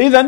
إذا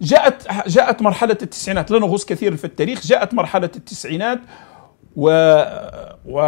جاءت جاءت مرحلة التسعينات. لا نغوص كثيرا في التاريخ. جاءت مرحلة التسعينات و... و...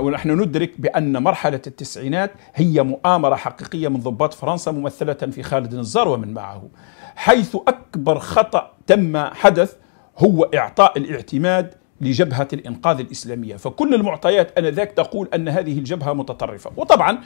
ونحن ندرك بأن مرحلة التسعينات هي مؤامرة حقيقية من ضباط فرنسا ممثلة في خالد النزار ومن معه. حيث أكبر خطأ تم حدث هو إعطاء الاعتماد لجبهة الإنقاذ الإسلامية. فكل المعطيات أنذاك تقول أن هذه الجبهة متطرفة. وطبعا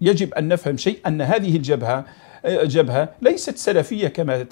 يجب أن نفهم شيء أن هذه الجبهة جبهة ليست سلفية كما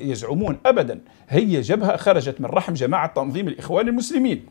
يزعمون أبدا. هي جبهة خرجت من رحم جماعة تنظيم الإخوان المسلمين.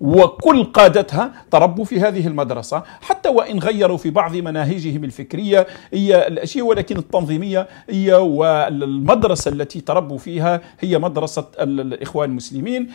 وكل قادتها تربوا في هذه المدرسة. حتى وإن غيروا في بعض مناهجهم الفكرية هي الأشياء ولكن التنظيمية هي والمدرسة التي تربوا فيها هي مدرسة الإخوان المسلمين.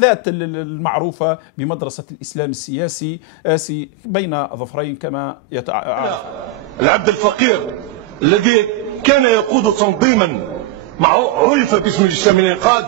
ذات المعروفة بمدرسة الإسلام السياسي بين ظفرين كما يتعرف العبد الفقير. الذي كان يقود تنظيما عرف باسم الإسلام الإنقاذ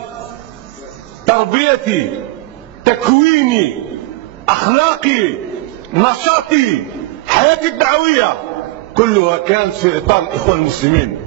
تربيتي تكويني أخلاقي نشاطي حياتي الدعوية كلها كانت في إطار الإخوان المسلمين.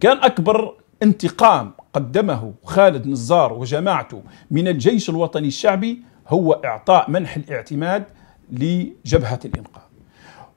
كان أكبر انتقام قدمه خالد نزار وجماعته من الجيش الوطني الشعبي هو إعطاء منح الاعتماد لجبهة الإنقاذ.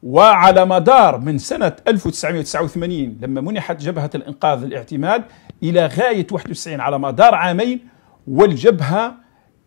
وعلى مدار من سنة 1989 لما منحت جبهة الإنقاذ الاعتماد إلى غاية 91 على مدار عامين والجبهة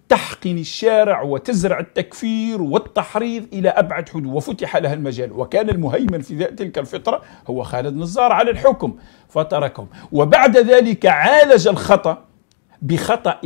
تحقن الشارع وتزرع التكفير والتحريض إلى أبعد حدود. وفتح لها المجال. وكان المهيمن في تلك الفترة هو خالد نزار على الحكم فتركهم وبعد ذلك عالج الخطأ بخطأ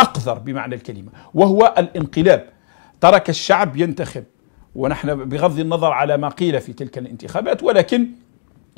أقذر بمعنى الكلمة وهو الانقلاب. ترك الشعب ينتخب. ونحن بغض النظر على ما قيل في تلك الانتخابات ولكن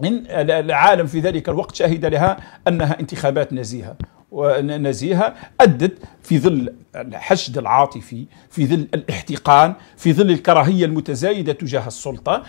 العالم في ذلك الوقت شهد لها أنها انتخابات نزيهة. ونزيهة أدت في ظل الحشد العاطفي في ظل الاحتقان في ظل الكراهية المتزايدة تجاه السلطة.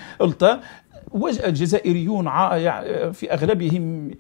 الجزائريون في أغلبهم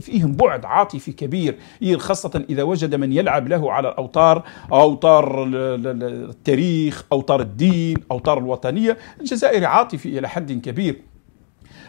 فيهم بعد عاطفي كبير خاصة إذا وجد من يلعب له على الأوتار أوتار التاريخ أوتار الدين أوتار الوطنية الجزائري عاطفي إلى حد كبير.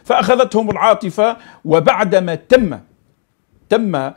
فأخذتهم العاطفة وبعدما تم تم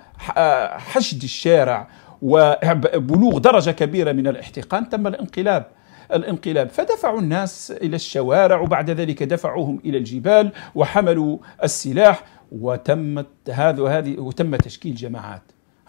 حشد الشارع وبلوغ درجة كبيرة من الاحتقان تم الانقلاب. الانقلاب. فدفعوا الناس إلى الشوارع وبعد ذلك دفعوهم إلى الجبال وحملوا السلاح وتمت هذا وهذه وتم تشكيل جماعات.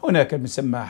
هناك من سمى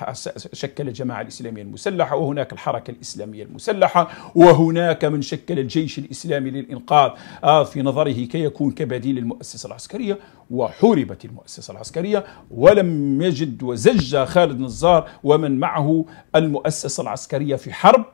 شكل الجماعة الإسلامية المسلحة وهناك الحركة الإسلامية المسلحة وهناك من شكل الجيش الإسلامي للإنقاذ آه في نظره كي يكون كبديل للمؤسسة العسكرية وحوربت المؤسسة العسكرية ولم يجد وزج خالد نزار ومن معه المؤسسة العسكرية في حرب.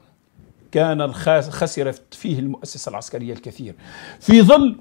كان خسرت فيه المؤسسة العسكرية الكثير. في ظل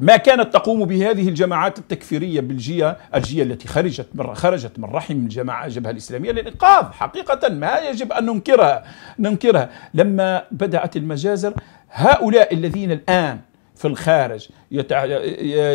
ما كانت تقوم به هذه الجماعات التكفيرية بالجيه الجيه التي خرجت من خرجت من رحم الجماعه الجبهه الإسلامية للإنقاذ حقيقة ما يجب أن ننكرها ننكرها. لما بدأت المجازر هؤلاء الذين الآن في الخارج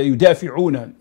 يدافعون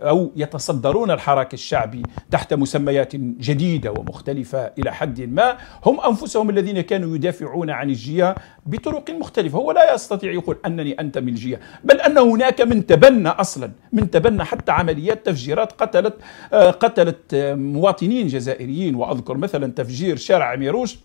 أو يتصدرون الحراك الشعبي تحت مسميات جديدة ومختلفة إلى حد ما. هم أنفسهم الذين كانوا يدافعون عن الجيه بطرق مختلفة. هو لا يستطيع يقول أنني انتمي للجيه بل أن هناك من تبنى أصلا من تبنى حتى عمليات تفجيرات قتلت قتلت مواطنين جزائريين. وأذكر مثلا تفجير شارع ميروش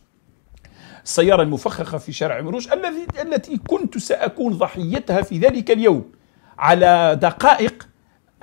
السيارة المفخخة في شارع مروج الذي التي كنت سأكون ضحيتها في ذلك اليوم. على دقائق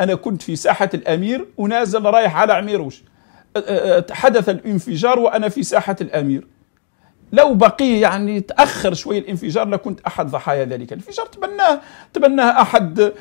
أنا كنت في ساحة الأمير ونازل رايح على عميروش حدث الانفجار وأنا في ساحة الأمير. لو بقي يعني تأخر شوي الانفجار لكنت أحد ضحايا ذلك. الانفجار تبناه تبناه أحد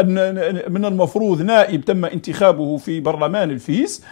أن من المفروض نائب تم انتخابه في برلمان الفيس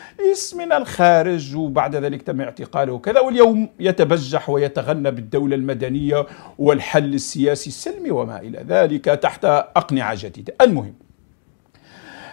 من الخارج وبعد ذلك تم اعتقاله وكذا واليوم يتبجح ويتغنى بالدولة المدنية والحل السياسي السلمي وما إلى ذلك تحت أقنعة جديدة. المهم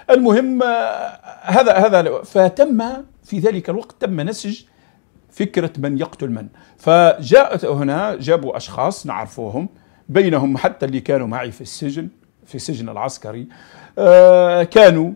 المهم هذا هذا فتم في ذلك الوقت تم نسج فكرة من يقتل من. فجاءت هنا جابوا أشخاص نعرفوهم بينهم حتى اللي كانوا معي في السجن في السجن العسكري آه، كانوا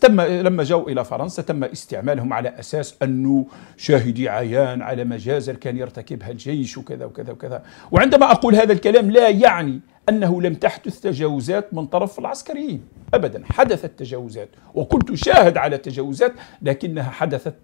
تم لما جاءوا إلى فرنسا تم استعمالهم على أساس أنه شاهدي عيان على مجازر كان يرتكبها الجيش وكذا وكذا وكذا. وعندما أقول هذا الكلام لا يعني أنه لم تحدث تجاوزات من طرف العسكريين أبدا حدثت تجاوزات وكنت شاهد على تجاوزات لكنها حدثت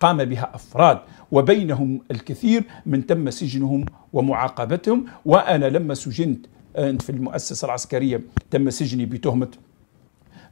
قام بها أفراد وبينهم الكثير من تم سجنهم ومعاقبتهم وأنا لما سجنت في المؤسسة العسكرية تم سجني بتهمة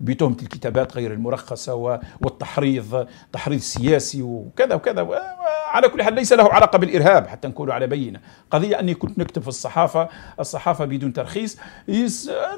بتهمة الكتابات غير المرخصة والتحريض تحريض سياسي وكذا وكذا على كل حال ليس له علاقة بالإرهاب حتى نكون على بينة. قضية أني كنت نكتب في الصحافة الصحافة بدون ترخيص.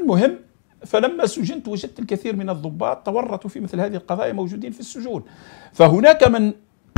المهم فلما سجنت وجدت الكثير من الضباط تورطوا في مثل هذه القضايا موجودين في السجون. فهناك من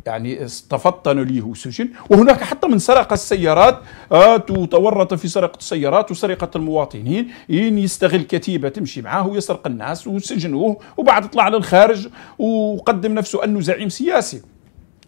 يعني استفطن لي وسجن وهناك حتى من سرق السيارات آه تورط في سرقة السيارات وسرقة المواطنين. إن يستغل كتيبة تمشي معاه ويسرق الناس وسجنوه وبعد طلع للخارج وقدم نفسه أنه زعيم سياسي.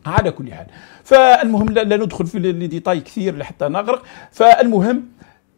على كل حال. فالمهم لا ندخل في الديتاي كثير لحتى نغرق. فالمهم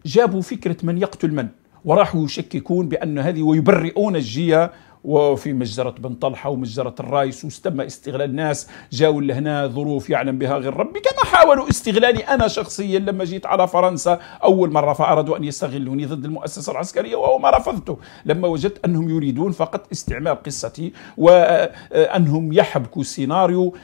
جابوا فكرة من يقتل من؟ وراحوا يشككون بأن هذه ويبرئون الجيا وفي مجزرة بن طلحة ومجزرة الرايس وتم استغلال ناس جاوا لهنا ظروف يعلم بها غير ربي. كما حاولوا استغلالي أنا شخصيا لما جيت على فرنسا. أول مرة فأرادوا أن يستغلوني ضد المؤسسة العسكرية وهو ما رفضته. لما وجدت أنهم يريدون فقط استعمال قصتي وأنهم يحبكوا السيناريو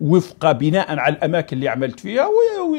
وفق بناء على الأماكن اللي عملت فيها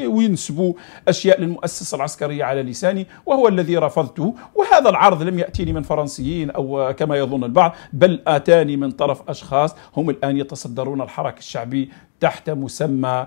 وينسبوا أشياء للمؤسسة العسكرية على لساني وهو الذي رفضته. وهذا العرض لم يأتيني من فرنسيين أو كما يظن البعض بل آتاني من طرف أشخاص هم الآن يتصدرون الحراك الشعبي تحت مسمى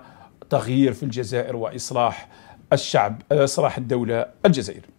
تغيير في الجزائر وإصلاح الشعب إصلاح الدولة الجزائرية.